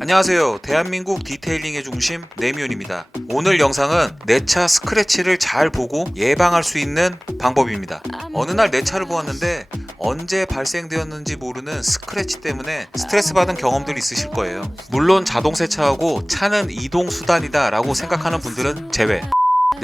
안녕하세요. 대한민국 디테일링의 중심 내미온입니다. 오늘 영상은 내 차 스크래치를 잘 보고 예방할 수 있는 방법입니다. 어느 날 내 차를 보았는데 언제 발생되었는지 모르는 스크래치 때문에 스트레스 받은 경험들 있으실 거예요. 물론 자동 세차하고 차는 이동 수단이다 라고 생각하는 분들은 제외.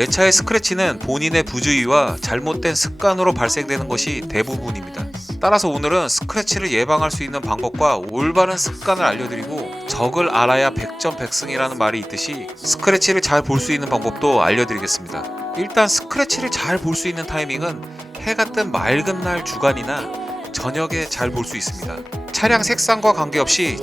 내 차의 스크래치는 본인의 부주의와 잘못된 습관으로 발생되는 것이 대부분입니다. 따라서 오늘은 스크래치를 예방할 수 있는 방법과 올바른 습관을 알려드리고 적을 알아야 백전백승이라는 말이 있듯이 스크래치를 잘 볼 수 있는 방법도 알려드리겠습니다. 일단 스크래치를 잘 볼 수 있는 타이밍은 해가 뜬 맑은 날 주간이나 저녁에 잘 볼 수 있습니다. 차량 색상과 관계없이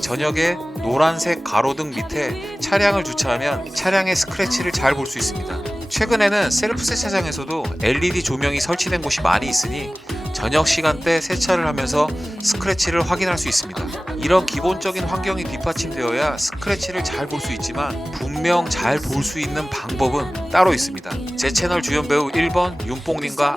저녁에 노란색 가로등 밑에 차량을 주차하면 차량의 스크래치를 잘 볼 수 있습니다. 최근에는 셀프 세차장에서도 LED 조명이 설치된 곳이 많이 있으니 저녁 시간대 세차를 하면서 스크래치를 확인할 수 있습니다. 이런 기본적인 환경이 뒷받침되어야 스크래치를 잘 볼 수 있지만 분명 잘 볼 수 있는 방법은 따로 있습니다. 제 채널 주연 배우 1번 윤뽕님과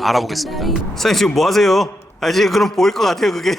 알아보겠습니다. 사장님 지금 뭐 하세요? 아 지금 그럼 보일 것 같아요 그게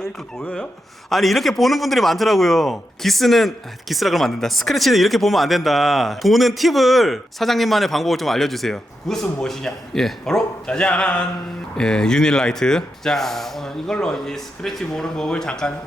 이렇게 보여요? 아니 이렇게 보는 분들이 많더라고요 기스는 아, 기스라 그러면 안 된다 스크래치는 이렇게 보면 안 된다 보는 팁을 사장님만의 방법을 좀 알려주세요 그것은 무엇이냐? 예, 바로 짜잔! 예 유닐라이트 자 오늘 이걸로 이제 스크래치 보는 법을 잠깐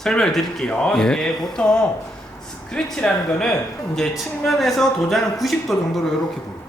설명을 드릴게요. 예. 이게 보통 스크래치라는 거는 이제 측면에서 도장은 90도 정도로 이렇게 보여요.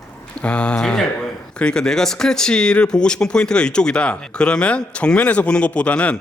아 제일 잘 보여요. 그러니까 내가 스크래치를 보고 싶은 포인트가 이쪽이다 네. 그러면 정면에서 보는 것보다는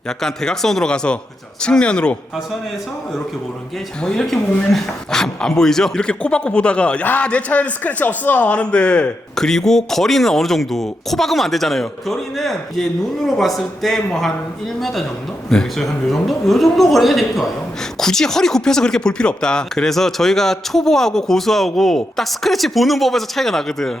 약간 대각선으로 가서 측면으로 사선에서 이렇게 보는 게 뭐 이렇게 보면은 안, 안 보이죠? 이렇게 코 박고 보다가 야 내 차에는 스크래치 없어 하는데 그리고 거리는 어느 정도 코 박으면 안 되잖아요 거리는 이제 눈으로 봤을 때 뭐 한 1m 정도? 네. 여기서 한요 정도? 요 정도 거리가 되게 좋아요. 굳이 허리 굽혀서 그렇게 볼 필요 없다. 그래서 저희가 초보하고 고수하고 딱 스크래치 보는 법에서 차이가 나거든.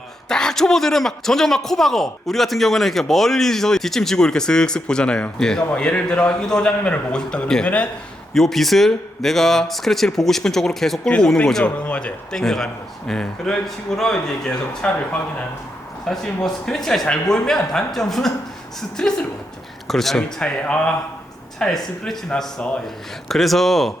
딱 초보들은 막 점점 막 코박어. 우리 같은 경우는 이렇게 멀리서 뒷짐 지고 이렇게 슥슥 보잖아요. 예. 그러니까 뭐 예를 들어 이도 장면을 보고 싶다 그러면은 요 빛을 내가 스크래치를 보고 싶은 쪽으로 계속 끌고 계속 오는 땡겨 거죠. 오는 거죠. 땡겨가는 거지. 예. 그런 식으로 이제 계속 차를 확인하는. 사실 뭐 스크래치가 잘 보이면 단점은 스트레스를 받죠. 그렇죠. 자기 차에 아 차에 스크래치 났어. 그래서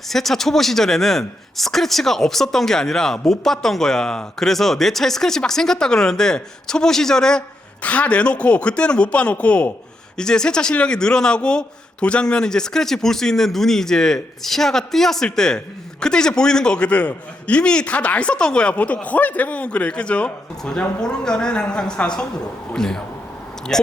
세차 초보 시절에는 스크래치가 없었던 게 아니라 못 봤던 거야. 그래서 내 차에 스크래치 막 생겼다 그러는데 초보 시절에 다 내놓고 그때는 못 봐놓고 이제 세차 실력이 늘어나고 도장면 이제 스크래치 볼 수 있는 눈이 이제 시야가 띄었을 때 그때 이제 보이는 거거든. 이미 다 나 있었던 거야. 보통 거의 대부분 그래, 그죠? 도장 보는 거는 항상 사선으로 보시라고. 예. 코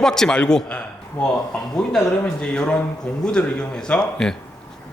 박지 말고. 뭐안 보인다 그러면 이제 이런 공구들을 이용해서 예.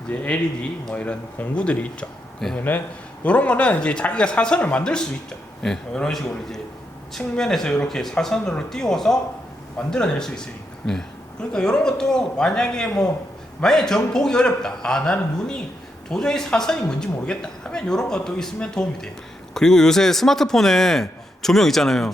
이제 LED 뭐 이런 공구들이 있죠. 예. 그러면은 이런 거는 이제 자기가 사선을 만들 수 있죠. 예. 뭐 이런 식으로 이제 측면에서 이렇게 사선으로 띄워서 만들어낼 수 있으니까. 예. 그러니까 이런 것도 만약에 뭐 만약에 전 보기 어렵다. 아 나는 눈이 도저히 사선이 뭔지 모르겠다. 하면 이런 것도 있으면 도움이 돼요. 그리고 요새 스마트폰에 조명 있잖아요.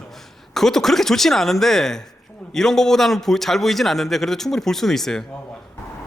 그것도 그렇게 좋지는 않은데 이런 거보다는 보- 잘 보이진 않는데 그래도 충분히 볼 수는 있어요. 아 맞아.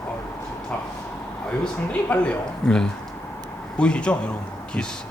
아 좋다. 아 이거 상당히 밝네요. 네. 보이시죠? 이런 거 기스.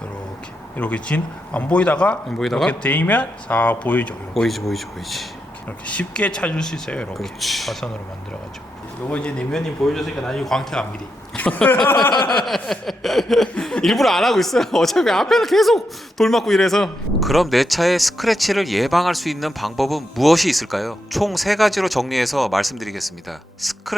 이렇게 이렇게 진 안 보이다가 안 보이다가? 이렇게 데이면 싹 보이죠. 이렇게. 보이지 보이지 보이지. 이렇게 쉽게 찾을 수 있어요. 이렇게 그렇지. 사선으로 만들어가지고. 요거 이제 내면이 보여줬으니까 나중에 광택 안 미리. 일부러 안 하고 있어요. 어차피 앞에는 계속 돌 맞고 이래서. 그럼 내 차의 스크래치를 예방할 수 있는 방법은 무엇이 있을까요? 총 세 가지로 정리해서 말씀드리겠습니다. 스크래치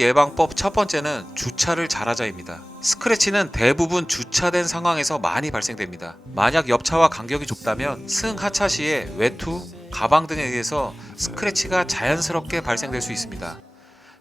예방법 첫 번째는 주차를 잘하자입니다. 스크래치는 대부분 주차된 상황에서 많이 발생됩니다. 만약 옆차와 간격이 좁다면 승하차 시에 외투, 가방 등에 의해서 스크래치가 자연스럽게 발생될 수 있습니다.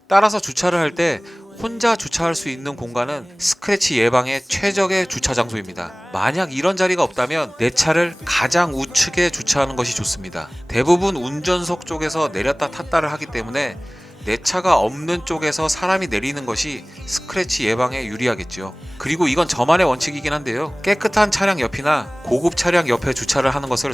따라서 주차를 할 때 혼자 주차할 수 있는 공간은 스크래치 예방의 최적의 주차 장소입니다. 만약 이런 자리가 없다면 내 차를 가장 우측에 주차하는 것이 좋습니다. 대부분 운전석 쪽에서 내렸다 탔다를 하기 때문에 내 차가 없는 쪽에서 사람이 내리는 것이 스크래치 예방에 유리하겠죠. 그리고 이건 저만의 원칙이긴 한데요. 깨끗한 차량 옆이나 고급 차량 옆에 주차를 하는 것을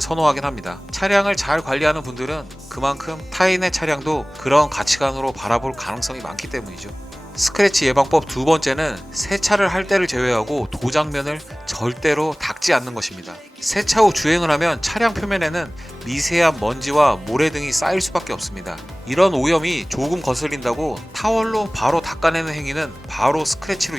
선호하긴 합니다. 차량을 잘 관리하는 분들은 그만큼 타인의 차량도 그런 가치관으로 바라볼 가능성이 많기 때문이죠. 스크래치 예방법 두 번째는 세차를 할 때를 제외하고 도장면을 절대로 닦지 않는 것입니다. 세차 후 주행을 하면 차량 표면에는 미세한 먼지와 모래 등이 쌓일 수밖에 없습니다. 이런 오염이 조금 거슬린다고 타월로 바로 닦아내는 행위는 바로 스크래치로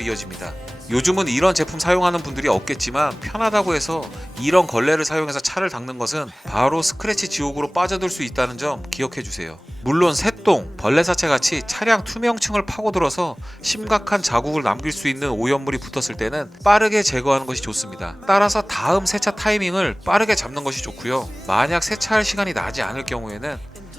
이어집니다. 요즘은 이런 제품 사용하는 분들이 없겠지만 편하다고 해서 이런 걸레를 사용해서 차를 닦는 것은 바로 스크래치 지옥으로 빠져들 수 있다는 점 기억해 주세요. 물론 새똥, 벌레 사체 같이 차량 투명층을 파고들어서 심각한 자국을 남길 수 있는 오염물이 붙었을 때는 빠르게 제거하는 것이 좋습니다. 따라서 다음 세차 타이밍을 빠르게 잡는 것이 좋고요. 만약 세차할 시간이 나지 않을 경우에는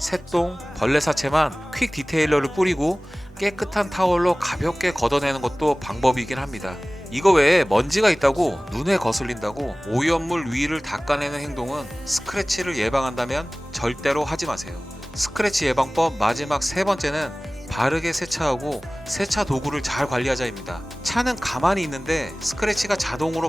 새똥, 벌레 사체만 퀵 디테일러를 뿌리고 깨끗한 타월로 가볍게 걷어내는 것도 방법이긴 합니다. 이거 외에 먼지가 있다고 눈에 거슬린다고 오염물 위를 닦아내는 행동은 스크래치를 예방한다면 절대로 하지 마세요. 스크래치 예방법 마지막 세 번째는 바르게 세차하고 세차 도구를 잘 관리하자입니다. 차는 가만히 있는데 스크래치가 자동으로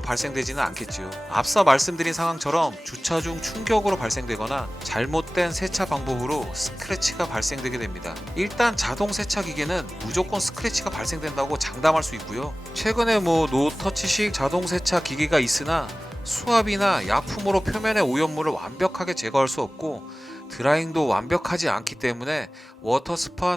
발생되지는 않겠지요. 앞서 말씀드린 상황처럼 주차 중 충격으로 발생되거나 잘못된 세차 방법으로 스크래치가 발생되게 됩니다. 일단 자동 세차 기계는 무조건 스크래치가 발생된다고 장담할 수 있고요. 최근에 뭐 노터치식 자동 세차 기계가 있으나 수압이나 약품으로 표면의 오염물을 완벽하게 제거할 수 없고 드라잉도 완벽하지 않기 때문에 워터 스팟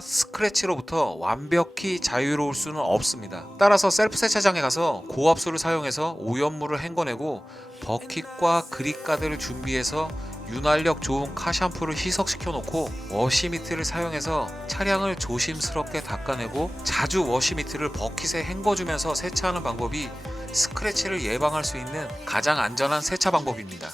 스크래치로부터 완벽히 자유로울 수는 없습니다. 따라서 셀프 세차장에 가서 고압수를 사용해서 오염물을 헹궈내고 버킷과 그립가드를 준비해서 윤활력 좋은 카 샴푸를 희석시켜 놓고 워시미트를 사용해서 차량을 조심스럽게 닦아내고 자주 워시미트를 버킷에 헹궈주면서 세차하는 방법이 스크래치를 예방할 수 있는 가장 안전한 세차 방법입니다.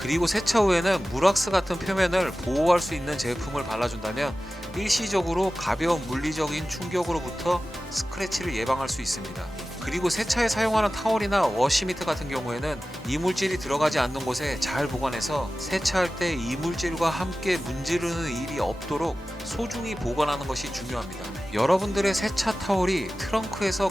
그리고 세차 후에는 무락스 같은 표면을 보호할 수 있는 제품을 발라준다면 일시적으로 가벼운 물리적인 충격으로부터 스크래치를 예방할 수 있습니다. 그리고 세차에 사용하는 타월이나 워시미트 같은 경우에는 이물질이 들어가지 않는 곳에 잘 보관해서 세차할 때 이물질과 함께 문지르는 일이 없도록 소중히 보관하는 것이 중요합니다. 여러분들의 세차 타월이 트렁크에서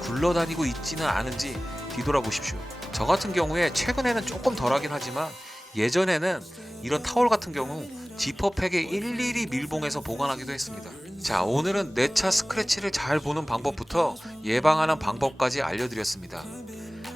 굴러다니고 있지는 않은지 뒤돌아보십시오. 저 같은 경우에 최근에는 조금 덜하긴 하지만 예전에는 이런 타월 같은 경우 지퍼팩에 일일이 밀봉해서 보관하기도 했습니다. 자, 오늘은 내 차 스크래치를 잘 보는 방법부터 예방하는 방법까지 알려드렸습니다.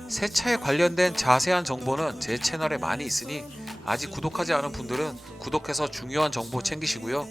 세차에 관련된 자세한 정보는 제 채널에 많이 있으니 아직 구독하지 않은 분들은 구독해서 중요한 정보 챙기시고요.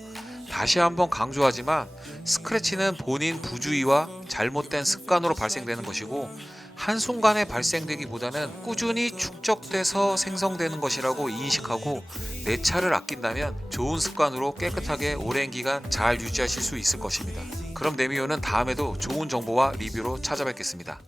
다시 한번 강조하지만 스크래치는 본인 부주의와 잘못된 습관으로 발생되는 것이고 한순간에 발생되기보다는 꾸준히 축적돼서 생성되는 것이라고 인식하고 내 차를 아낀다면 좋은 습관으로 깨끗하게 오랜 기간 잘 유지하실 수 있을 것입니다. 그럼 네미오는 다음에도 좋은 정보와 리뷰로 찾아뵙겠습니다.